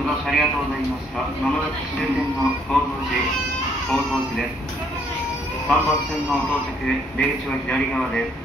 ご乗車ありがとうございました。まもなく終点の高蔵寺、高蔵寺です。3番線の到着、出口は左側です。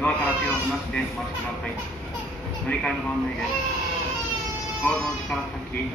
ドアから手を離してお待ちください。乗り換えのご案内です。高蔵寺から先、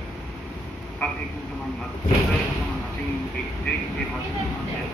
各駅に停まります。それぞれの立ち入り口、出口発車します。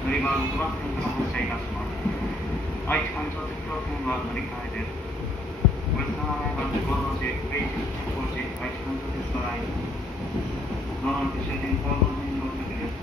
乗り場は6番線から発車いたします。愛知環状鉄道線は乗り換えです。お越しの名前は高蔵寺、明治高知、愛知環状鉄道ライン。まもなく終点高蔵寺に到着です。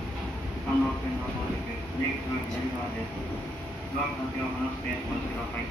三番線の到着、出口は左側です。ドアから手を離してお待ちください。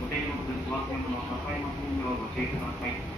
お手荷物、お忘れ物、中山線をご注意ください。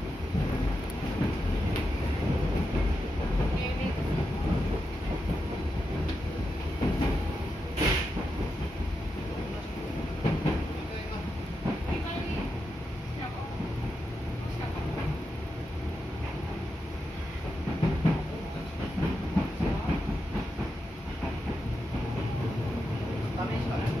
Thank you.